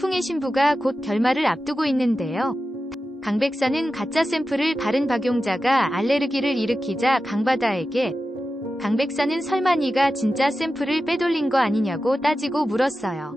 태풍의 신부가 곧 결말을 앞두고 있는데요. 강 백사는 가짜 샘플을 바른 박용자가 알레르기를 일으키자 강바다에게 강 백사는 설마 네가 진짜 샘플을 빼돌린 거 아니냐고 따지고 물었어요.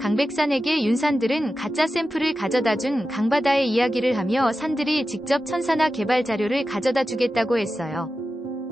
강 백산에게 윤산들은 가짜 샘플을 가져다 준 강바다의 이야기를 하며 산들이 직접 천사나 개발 자료를 가져다 주겠다고 했어요.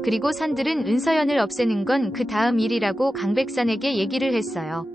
그리고 산들은 은서연을 없애는 건 그 다음 일이라고 강백산에게 얘기를 했어요.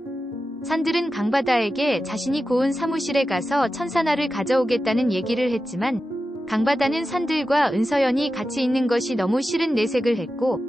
산들은 강바다에게 자신이 고은 사무실에 가서 천사나를 가져오겠다는 얘기를 했지만 강바다는 산들과 은서연이 같이 있는 것이 너무 싫은 내색을 했고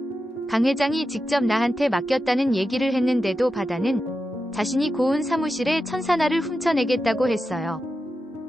강 회장이 직접 나한테 맡겼다는 얘기를 했는데도 바다는 자신이 고은 사무실에 천사나를 훔쳐내겠다고 했어요.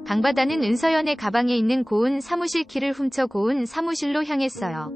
강바다는 은서연의 가방에 있는 고은 사무실 키를 훔쳐 고은 사무실로 향했어요.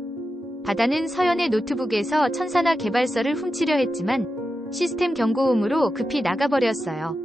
바다는 서연의 노트북에서 천사나 개발서를 훔치려 했지만 시스템 경고음으로 급히 나가버렸어요.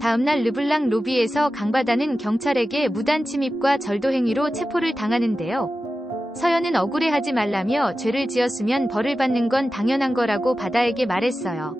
다음날 르블랑 로비에서 강바다는 경찰에게 무단 침입과 절도 행위로 체포를 당하는데요. 서연은 억울해하지 말라며 죄를 지었으면 벌을 받는 건 당연한 거라고 바다에게 말했어요.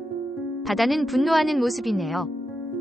바다는 분노하는 모습이네요.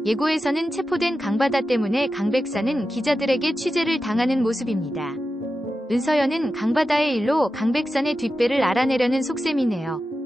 예고에서는 체포된 강바다 때문에 강백사는 기자들에게 취재를 당하는 모습입니다. 은서연은 강바다의 일로 강백산의 뒷배를 알아내려는 속셈이네요.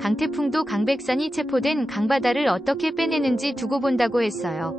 강태풍도 강백산이 체포된 강바다를 어떻게 빼내는지 두고 본다고 했어요.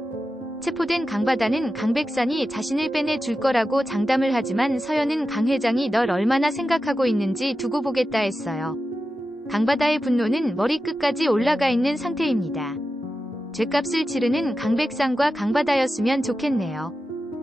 체포된 강바다는 강백산이 자신을 빼내 줄 거라고 장담을 하지만 서연은 강 회장이 널 얼마나 생각하고 있는지 두고 보겠다 했어요. 강바다의 분노는 머리끝까지 올라가 있는 상태입니다. 죄값을 치르는 강백산과 강바다였으면 좋겠네요.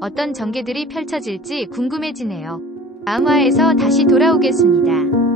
어떤 전개들이 펼쳐질지 궁금해지네요. 다음 화에서 다시 돌아오겠습니다.